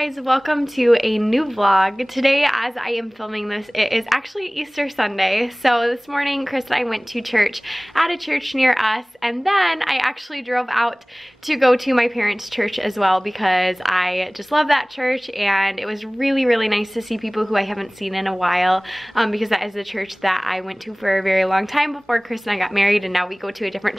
guys, welcome to a new vlog. Today as I am filming this, it is actually Easter Sunday. So this morning Chris and I went to church at a church near us and then I actually drove out to go to my parents' church as well because I just love that church and it was really, really nice to see people who I haven't seen in a while um, because that is the church that I went to for a very long time before Chris and I got married and now we go to a different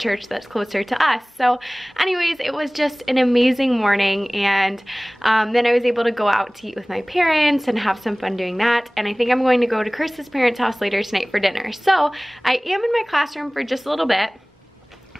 church that's closer to us. So anyways, it was just an amazing morning and um, then I was able to go out to eat with my parents and have some fun doing that. And I think I'm going to go to Chris's parents' house later tonight for dinner. So I am in my classroom for just a little bit.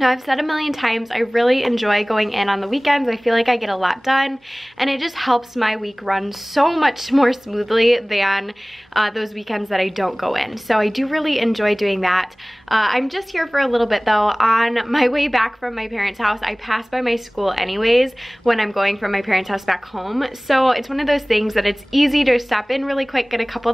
Now I've said a million times, I really enjoy going in on the weekends. I feel like I get a lot done and it just helps my week run so much more smoothly than uh, those weekends that I don't go in. So I do really enjoy doing that. Uh, I'm just here for a little bit though. On my way back from my parents' house, I pass by my school anyways when I'm going from my parents' house back home. So it's one of those things that it's easy to stop in really quick, get a couple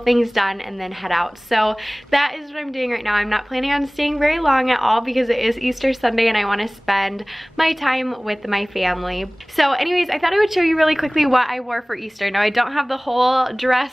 things done and then head out. So that is what I'm doing right now. I'm not planning on staying very long at all because it is Easter Sunday Sunday and I want to spend my time with my family. So anyways, I thought I would show you really quickly what I wore for Easter. Now I don't have the whole dress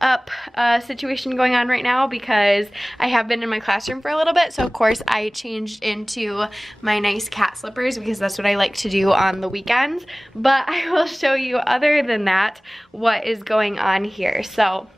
up uh, situation going on right now because I have been in my classroom for a little bit. So of course I changed into my nice cat slippers because that's what I like to do on the weekends. But I will show you other than that what is going on here. So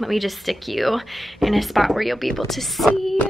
let me just stick you in a spot where you'll be able to see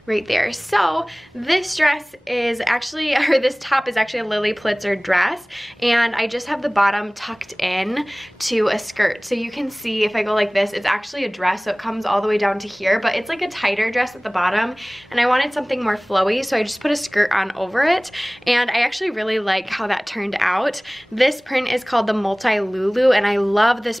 right there. So this dress is actually, or this top is actually a Lilly Pulitzer dress and I just have the bottom tucked in to a skirt. So you can see if I go like this, it's actually a dress so it comes all the way down to here, but it's like a tighter dress at the bottom and I wanted something more flowy so I just put a skirt on over it and I actually really like how that turned out. This print is called the Multi Lulu and I love this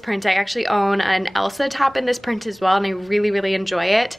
print. I actually own an Elsa top in this print as well and I really, really enjoy it.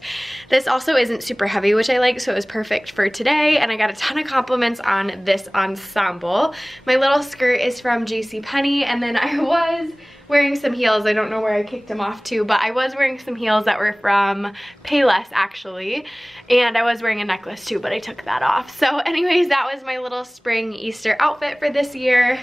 This also isn't super heavy which I like, so it was perfect for today. And I got a ton of compliments on this ensemble. My little skirt is from JCPenney, and then I was wearing some heels. I don't know where I kicked them off to, but I was wearing some heels that were from Payless actually. And I was wearing a necklace too, but I took that off. So anyways, that was my little spring Easter outfit for this year.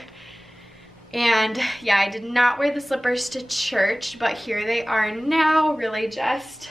And yeah, I did not wear the slippers to church, but here they are now, really just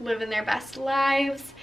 living their best lives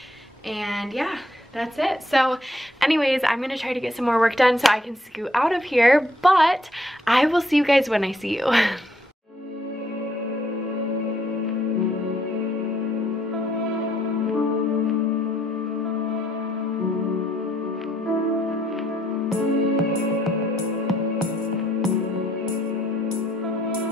and yeah that's it. So anyways i'm gonna try to get some more work done so i can scoot out of here but i will see you guys when i see you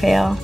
fail.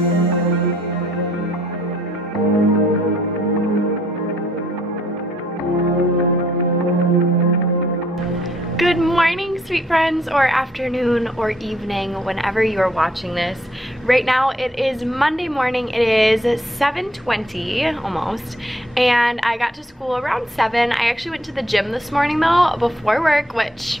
Friends, or afternoon, or evening, whenever you are watching this. Right now, it is Monday morning. It is 7.20, almost, and I got to school around 7. I actually went to the gym this morning, though, before work, which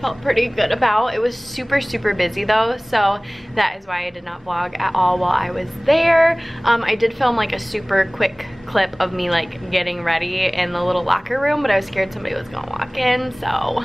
felt pretty good about. It was super, super busy though, so that is why I did not vlog at all while I was there. Um, I did film like a super quick clip of me like getting ready in the little locker room, but I was scared somebody was gonna walk in, so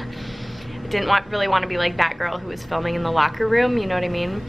didn't want really want to be like that girl who was filming in the locker room, you know what I mean?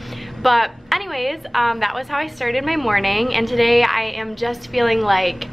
But anyways, um, that was how I started my morning and today I am just feeling like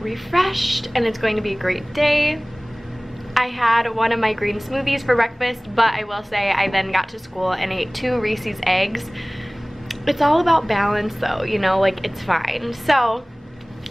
refreshed and it's going to be a great day. I had one of my green smoothies for breakfast, but I will say I then got to school and ate two Reese's eggs. It's all about balance though, you know, like it's fine. So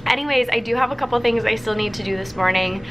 anyways, I do have a couple things I still need to do this morning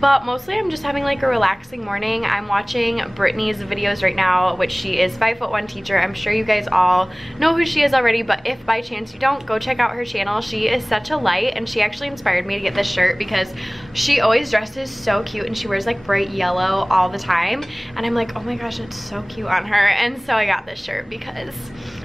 but mostly I'm just having like a relaxing morning. I'm watching Brittany's videos right now, which she is five foot one teacher. I'm sure you guys all know who she is already, but if by chance you don't, go check out her channel. She is such a light and she actually inspired me to get this shirt because she always dresses so cute and she wears like bright yellow all the time. And I'm like, oh my gosh, it's so cute on her. And so I got this shirt because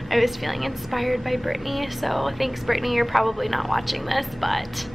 I was feeling inspired by Brittany. So thanks Brittany, you're probably not watching this, but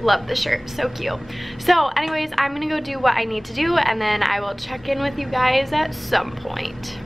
love the shirt so cute so anyways i'm gonna go do what i need to do and then i will check in with you guys at some point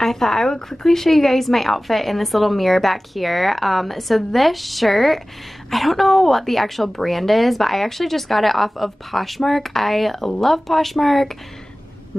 I thought I would quickly show you guys my outfit in this little mirror back here. Um, so this shirt, I don't know what the actual brand is, but I actually just got it off of Poshmark. I love Poshmark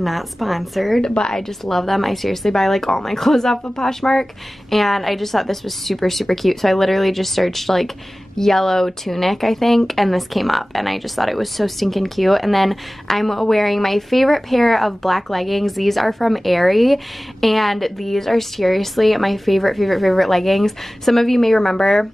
not sponsored, but I just love them. I seriously buy like all my clothes off of Poshmark and I just thought this was super, super cute. So I literally just searched like yellow tunic, I think, and this came up and I just thought it was so stinking cute. And then I'm wearing my favorite pair of black leggings. These are from Aerie and these are seriously my favorite, favorite, favorite leggings. Some of you may remember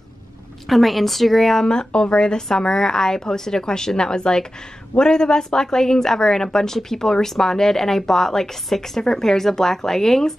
on my Instagram over the summer, I posted a question that was like, what are the best black leggings ever? And a bunch of people responded and I bought like six different pairs of black leggings,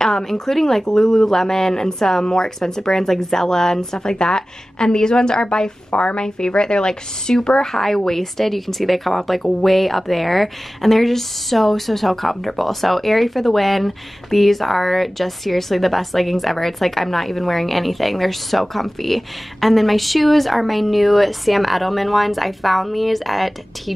um, including like Lululemon and some more expensive brands like Zella and stuff like that. And these ones are by far my favorite. They're like super high waisted. You can see they come up like way up there and they're just so, so, so comfortable. So Aerie for the win. These are just seriously the best leggings ever. It's like I'm not even wearing anything. They're so comfy. And then my shoes are my new Sam Edelman ones. I found these at TJ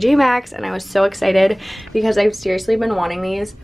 TJ Maxx and I was so excited because I've seriously been wanting these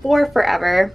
for forever.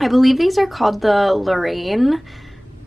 I believe these are called the Loraine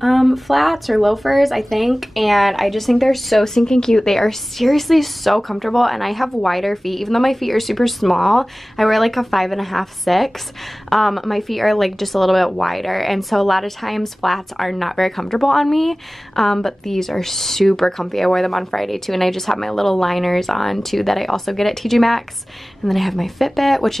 um, flats or loafers, I think, and I just think they're so stinking cute. They are seriously so comfortable, and I have wider feet. Even though my feet are super small, I wear like a five and a half, six. Um, my feet are like just a little bit wider, and so a lot of times flats are not very comfortable on me, um, but these are super comfy. I wore them on Friday too, and I just have my little liners on too that I also get at TJ Maxx. And then I have my Fitbit, which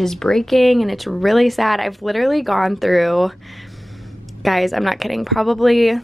is breaking, and it's really sad. I've literally gone through guys, I'm not kidding, probably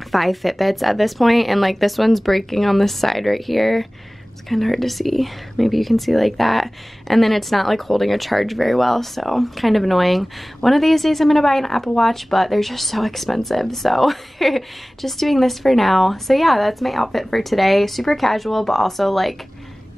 five Fitbits at this point, and like this one's breaking on this side right here. It's kind of hard to see. Maybe you can see like that. And then it's not like holding a charge very well, so kind of annoying. One of these days I'm gonna buy an Apple Watch, but they're just so expensive, so just doing this for now. So yeah, that's my outfit for today. Super casual, but also like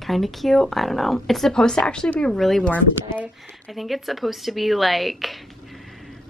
kind of cute. I don't know. It's supposed to actually be really warm today. I think it's supposed to be like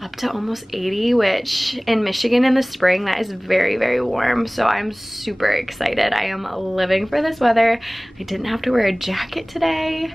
up to almost 80, which in Michigan in the spring, that is very, very warm. So I'm super excited. I am living for this weather. I didn't have to wear a jacket today.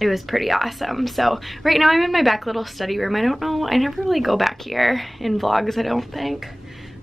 It was pretty awesome. So right now I'm in my back little study room. I don't know, I never really go back here in vlogs, I don't think.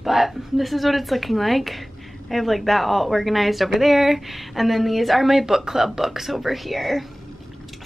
But this is what it's looking like. I have like that all organized over there. And then these are my book club books over here.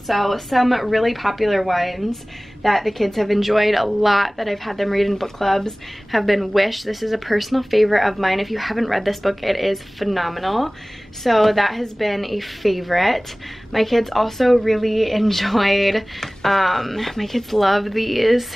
So some really popular ones that the kids have enjoyed a lot that I've had them read in book clubs have been Wish. This is a personal favorite of mine. If you haven't read this book, it is phenomenal. So that has been a favorite. My kids also really enjoyed, um, my kids love these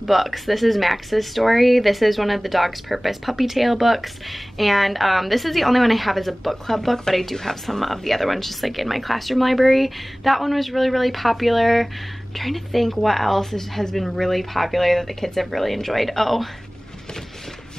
books. This is Max's story. This is one of the Dog's Purpose Puppy Tale books. And um, this is the only one I have as a book club book, but I do have some of the other ones just like in my classroom library. That one was really, really popular. I'm trying to think what else is, has been really popular that the kids have really enjoyed. Oh,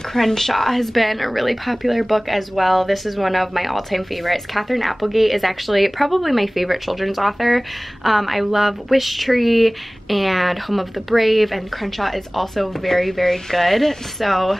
Crenshaw has been a really popular book as well. This is one of my all-time favorites. Katherine Applegate is actually probably my favorite children's author. Um, I love Wish Tree and Home of the Brave and Crenshaw is also very, very good. So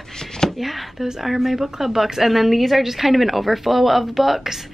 yeah, those are my book club books. And then these are just kind of an overflow of books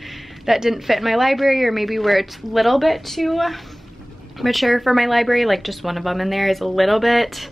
that didn't fit in my library or maybe were a little bit too mature for my library. Like just one of them in there is a little bit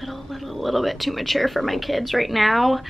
little, little, little bit too mature for my kids right now.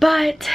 But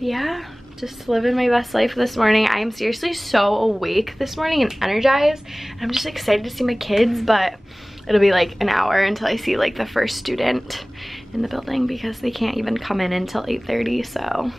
yeah, just living my best life this morning. I am seriously so awake this morning and energized. I'm just excited to see my kids, but it'll be like an hour until I see like the first student in the building because they can't even come in until 8.30, so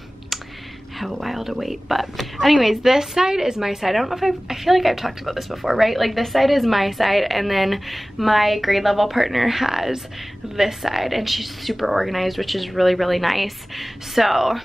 have a while to wait. But anyways this side is my side. I don't know if i i feel like i've talked about this before right? Like this side is my side and then my grade level partner has this side and she's super organized which is really really nice. So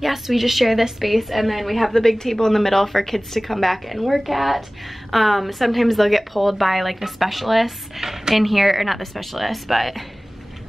yes we just share this space and then we have the big table in the middle for kids to come back and work at. Um, sometimes they'll get pulled by like the specialists in here or not the specialists but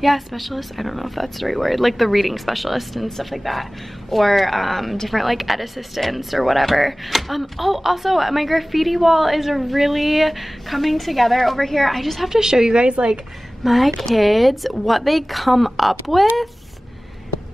yeah, specialist, I don't know if that's the right word, like the reading specialist and stuff like that, or um, different like ed assistants or whatever. Um, oh, also my graffiti wall is really coming together over here. I just have to show you guys like my kids, what they come up with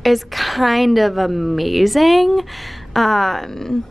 is kind of amazing. Um,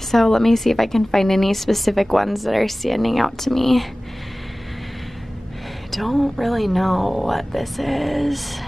so let me see if I can find any specific ones that are standing out to me don't really know what this is.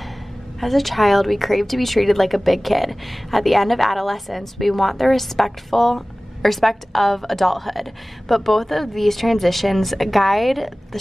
As a child, we crave to be treated like a big kid. At the end of adolescence, we want the respectful respect of adulthood. But both of these transitions guide the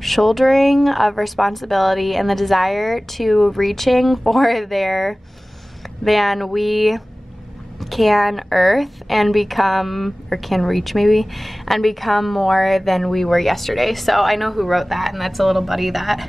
shouldering of responsibility and the desire to reaching for their than we can earth and become, or can reach maybe, and become more than we were yesterday. So I know who wrote that and that's a little buddy that,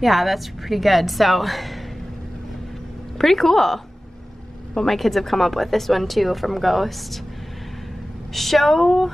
yeah, that's pretty good. So pretty cool what my kids have come up with. This one too from Ghost. Show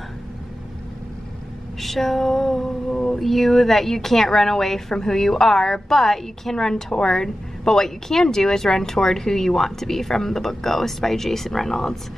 show you that you can't run away from who you are, but you can run toward but what you can do is run toward who you want to be from the book Ghost by Jason Reynolds.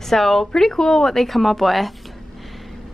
So pretty cool what they come up with.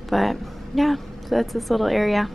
But yeah, so that's this little area.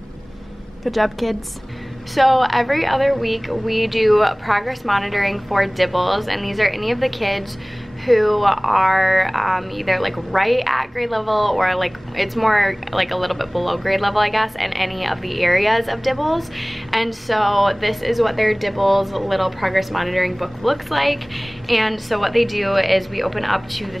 Good job, kids. So every other week we do progress monitoring for DIBELS and these are any of the kids who are um, either like right at grade level or like it's more like a little bit below grade level I guess in any of the areas of DIBELS. And so this is what their DIBELS little progress monitoring book looks like. And so what they do is we open up to the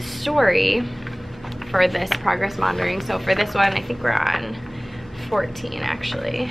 story for this progress monitoring. So for this one I think we're on 14 actually.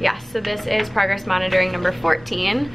Yes so this is progress monitoring number 14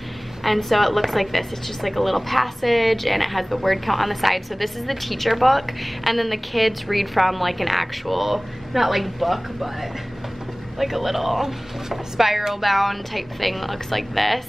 and so it looks like this. It's just like a little passage and it has the word count on the side. So this is the teacher book and then the kids read from like an actual, not like book, but like a little spiral bound type thing that looks like this.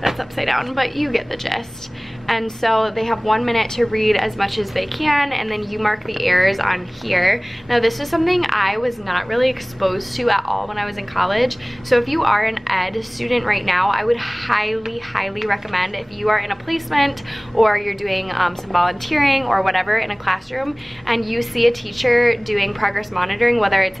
That's upside down, but you get the gist and so they have one minute to read as much as they can and then you mark the errors on here. Now this is something I was not really exposed to at all when I was in college so if you are an ed student right now I would highly highly recommend if you are in a placement or you're doing um, some volunteering or whatever in a classroom and you see a teacher doing progress monitoring whether it's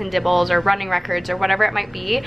in DIBELS or running records or whatever it might be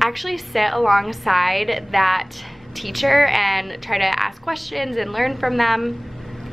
actually sit alongside that teacher and try to ask questions and learn from them.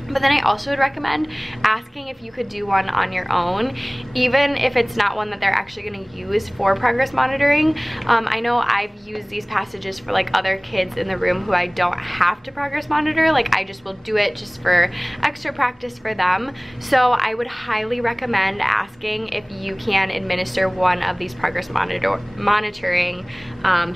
But then I also would recommend asking if you could do one on your own, even if it's not one that they're actually gonna use for progress monitoring. Um, I know I've used these passages for like other kids in the room who I don't have to progress monitor, like I just will do it just for extra practice for them. So I would highly recommend asking if you can administer one of these progress monitor monitoring um,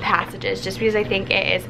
passages, just because I think it is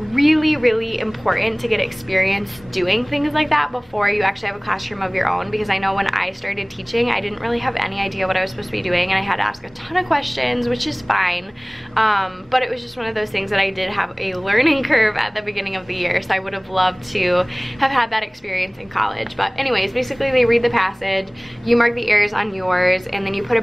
really, really important to get experience doing things like that before you actually have a classroom of your own because I know when I started teaching, I didn't really have any idea what I was supposed to be doing and I had to ask a ton of questions, which is fine. Um, but it was just one of those things that I did have a learning curve at the beginning of the year, so I would have loved to have had that experience in college. But anyways, basically they read the passage, you mark the errors on yours, and then you put a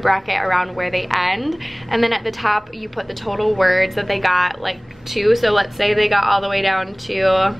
bracket around where they end, and then at the top you put the total words that they got like two. So let's say they got all the way down to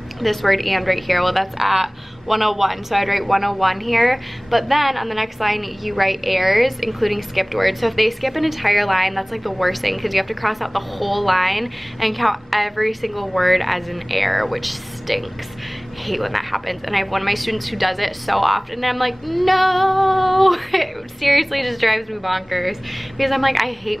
this word and right here. Well, that's at 101, so I'd write 101 here. But then on the next line, you write errors, including skipped words. So if they skip an entire line, that's like the worst thing because you have to cross out the whole line and count every single word as an error, which stinks hate when that happens and I have one of my students who does it so often and I'm like no. It seriously just drives me bonkers because I'm like I hate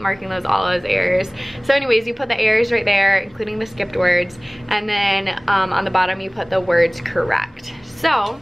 marking those all as errors. So anyways you put the errors right there including the skipped words and then um, on the bottom you put the words correct. So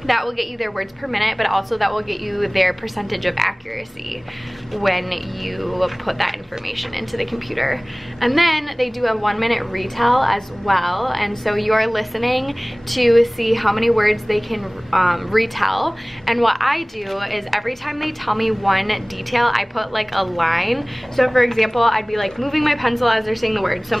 that will get you their words per minute, but also that will get you their percentage of accuracy when you put that information into the computer. And then they do a one minute retell as well. And so you are listening to see how many words they can um, retell. And what I do is every time they tell me one detail, I put like a line. So for example, I'd be like moving my pencil as they're saying the word. So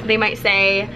they might say,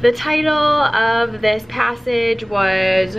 the title of this passage was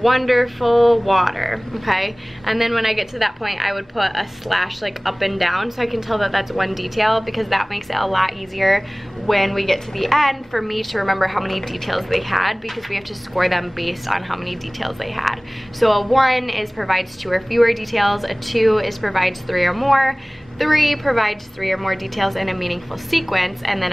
Wonderful Water, okay? And then when I get to that point, I would put a slash like up and down so I can tell that that's one detail because that makes it a lot easier when we get to the end for me to remember how many details they had because we have to score them based on how many details they had. So a one is provides two or fewer details, a two is provides three or more, Three provides three or more details in a meaningful sequence, and then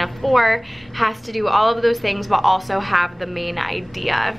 a four has to do all of those things but also have the main idea.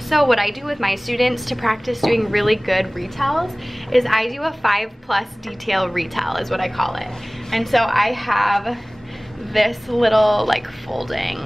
So what I do with my students to practice doing really good retells is I do a five plus detail retell is what I call it. And so I have this little like folding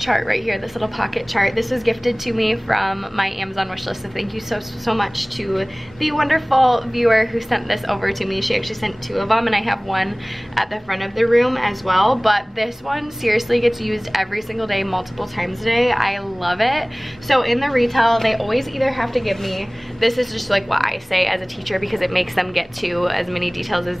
chart right here, this little pocket chart. This was gifted to me from my Amazon wish list, so thank you so, so much to the wonderful viewer who sent this over to me. She actually sent two of them, and I have one at the front of the room as well, but this one seriously gets used every single day, multiple times a day. I love it. So in the retail, they always either have to give me, this is just like what I say as a teacher because it makes them get to as many details as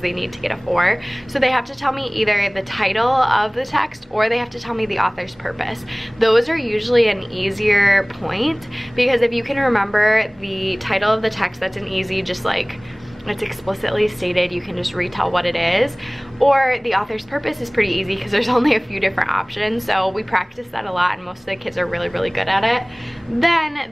they need to get a four. So they have to tell me either the title of the text or they have to tell me the author's purpose those are usually an easier point because if you can remember the title of the text, that's an easy just like it's explicitly stated you can just retell what it is. Or the author's purpose is pretty easy because there's only a few different options so we practice that a lot and most of the kids are really really good at it. Then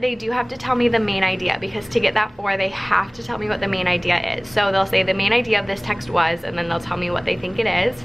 they do have to tell me the main idea because to get that four they have to tell me what the main idea is. So they'll say the main idea of this text was and then they'll tell me what they think it is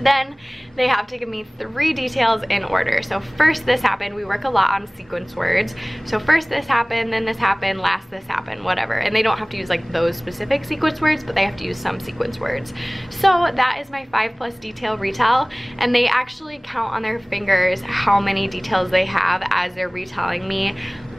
then they have to give me three details in order. So first this happened, we work a lot on sequence words. So first this happened, then this happened, last this happened, whatever. And they don't have to use like those specific sequence words, but they have to use some sequence words. So that is my five plus detail retell. And they actually count on their fingers how many details they have as they're retelling me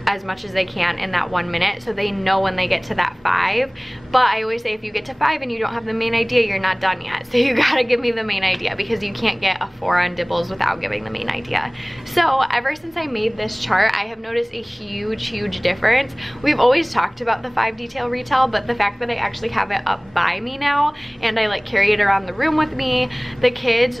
as much as they can in that one minute so they know when they get to that five. But I always say if you get to five and you don't have the main idea, you're not done yet. So you gotta give me the main idea because you can't get a four on DIBELS without giving the main idea. So ever since I made this chart, I have noticed a huge, huge difference. We've always talked about the five detail retell, but the fact that I actually have it up by me now and I like carry it around the room with me, the kids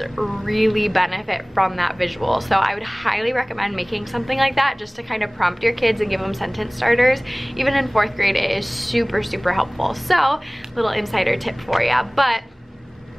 really benefit from that visual. So I would highly recommend making something like that just to kind of prompt your kids kids and give them sentence starters. Even in fourth grade, it is super, super helpful. So, little insider tip for you. But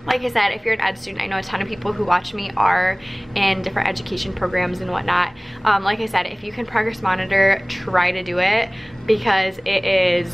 like I said, if you're an ed student, I know a ton of people who watch me are in different education programs and whatnot. Um, like I said, if you can progress monitor, try to do it because it is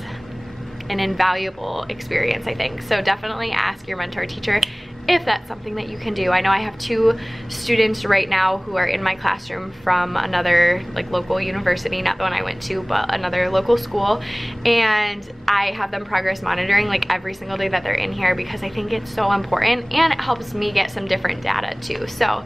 an invaluable experience, I think. So definitely ask your mentor teacher if that's something that you can do. I know I have two students right now who are in my classroom from another like local university, not the one I went to, but another local school. And I have them progress monitoring like every single day that they're in here because I think it's so important and it helps me get some different data too. So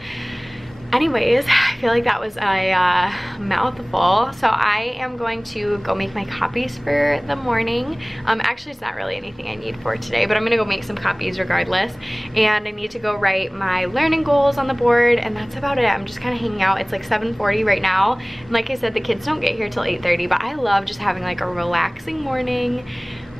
anyways, I feel like that was a uh, mouthful. So I am going to go make my copies for the morning. Um, actually, it's not really anything I need for today, but I'm gonna go make some copies regardless. And I need to go write my learning goals on the board, and that's about it. I'm just kind of hanging out. It's like 7.40 right now. And like I said, the kids don't get here till 8.30, but I love just having like a relaxing morning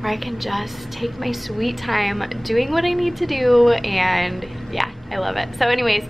where I can just take my sweet time doing what I need to do and yeah, I love it. So anyways,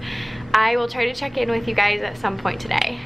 I will try to check in with you guys at some point today.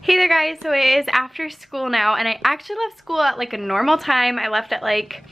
Hey there guys, so it is after school now and I actually left school at like a normal time. I left at like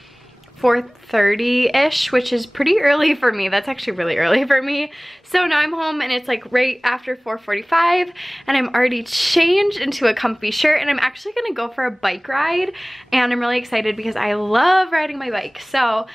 4.30ish, which is pretty early for me. That's actually really early for me. So now I'm home and it's like right after 4.45 and I'm already changed into a comfy shirt and I'm actually gonna go for a bike ride and I'm really excited because I love riding my bike. So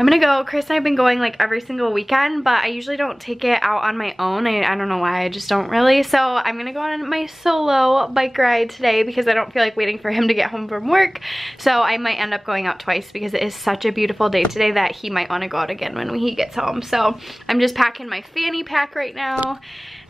I'm gonna go. Chris and I have been going like every single weekend, but I usually don't take it out on my own. I, I don't know why, I just don't really. So I'm gonna go on my solo bike ride today because I don't feel like waiting for him to get home from work. So I might end up going out twice because it is such a beautiful day today that he might wanna go out again when he gets home. So I'm just packing my fanny pack right now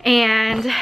and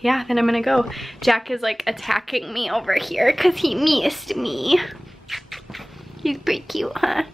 yeah, then I'm gonna go. Jack is like attacking me over here because he missed me. He's pretty cute, huh?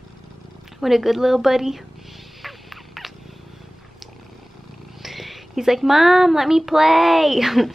What a good little buddy. He's like, Mom, let me play.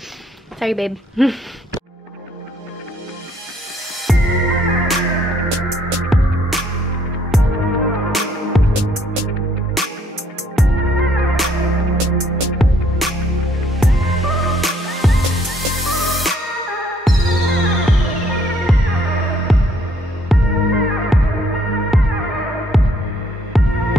Sorry, babe.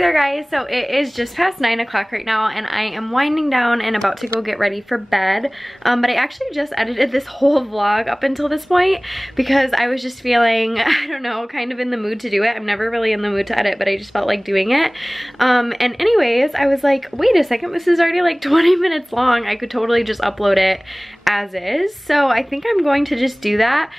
there guys, so it is just past 9 o'clock right now and I am winding down and about to go get ready for bed. Um, but I actually just edited this whole vlog up until this point because I was just feeling, I don't know, kind of in the mood to do it. I'm never really in the mood to edit, but I just felt like doing it. Um, and anyways, I was like, wait a second, this is already like 20 minutes long. I could totally just upload it as is. So I think I'm going to just do that.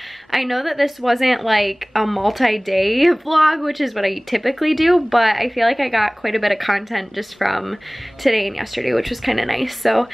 I know that this wasn't like a multi-day vlog, which is what I typically do, but I feel like I got quite a bit of content just from today and yesterday, which was kind of nice. So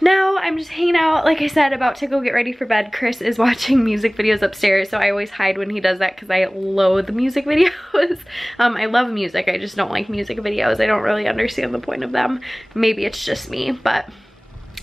now I'm just hanging out, like I said, about to go get ready for bed. Chris is watching music videos upstairs, so I always hide when he does that because I loathe music videos. um, I love music, I just don't like music videos. I don't really understand the point of them. Maybe it's just me, but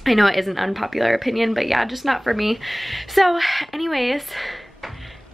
I know it is an unpopular opinion, but yeah, just not for me. So anyways,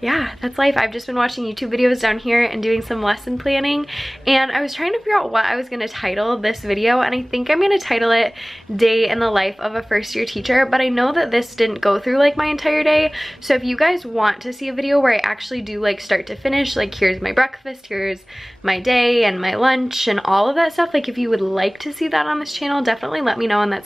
yeah, that's life. I've just been watching YouTube videos down here and doing some lesson planning and I was trying to figure out what I was gonna title this video and I think I'm gonna title it Day in the Life of a First Year Teacher, but I know that this didn't go through like my entire day. So if you guys want to see a video where I actually do like start to finish, like here's my breakfast, here's my day and my lunch and all of that stuff, like if you would like to see that on this channel, definitely let me know and that's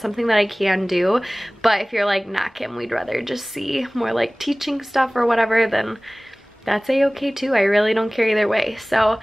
something that I can do. But if you're like, nah Kim, we'd rather just see more like teaching stuff or whatever, then that's a-okay too. I really don't care either way. So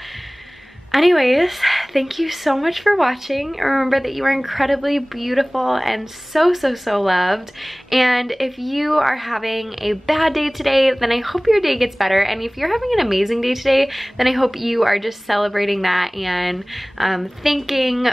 anyways, thank you so much for watching. Remember that you are incredibly beautiful and so, so, so loved. And if you are having a bad day today, then I hope your day gets better. And if you're having an amazing day today, then I hope you are just celebrating that and um, thanking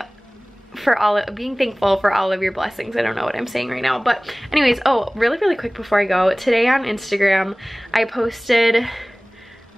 for all of, being thankful for all of your blessings. I don't know what I'm saying right now. But anyways, oh, really, really quick before I go. Today on Instagram, I posted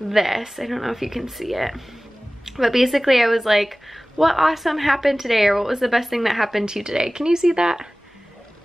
this. I don't know if you can see it. But basically I was like, what awesome happened today? Or what was the best thing that happened to you today? Can you see that?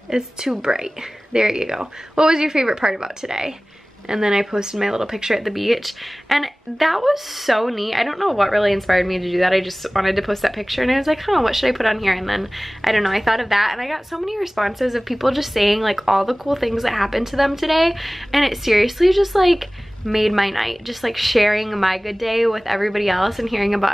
It's too bright. There you go. What was your favorite part about today? And then I posted my little picture at the beach. And that was so neat. I don't know what really inspired me to do that. I just wanted to post that picture and I was like, huh, what should I put on here? And then, I don't know, I thought of that and I got so many responses of people just saying like all the cool things that happened to them today. And it seriously just like, made my night. Just like sharing my good day with everybody else and hearing about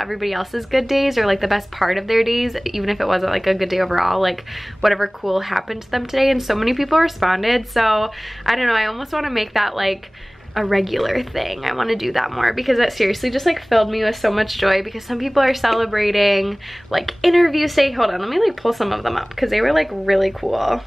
everybody else's good days or like the best part of their days, even if it wasn't like a good day overall, like whatever cool happened to them today. And so many people responded. So I don't know, I almost want to make that like a regular thing. I want to do that more because that seriously just like filled me with so much joy because some people are celebrating like interview say hold on let me like pull some of them up because they were like really cool.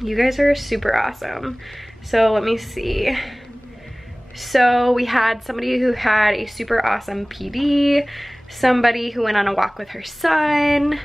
You guys are super awesome. So let me see. So we had somebody who had a super awesome PD, somebody who went on a walk with her son,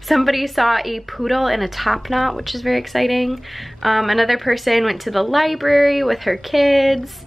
Somebody saw a poodle in a top knot, which is very exciting. Um, another person went to the library with her kids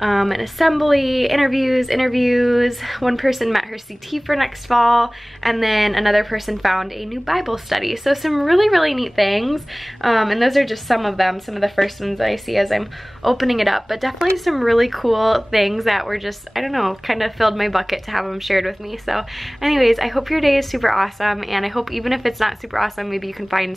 um, an assembly, interviews, interviews. One person met her CT for next fall, and then another person found a new Bible study. So some really, really neat things. Um, and those are just some of them, some of the first ones that I see as I'm opening it up. But definitely some really cool things that were just, I don't know, kind of filled my bucket to have them shared with me. So anyways, I hope your day is super awesome. And I hope even if it's not super awesome, maybe you can find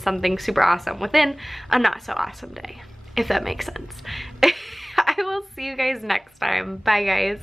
something super awesome within a not so awesome day, if that makes sense. I will see you guys next time. Bye guys.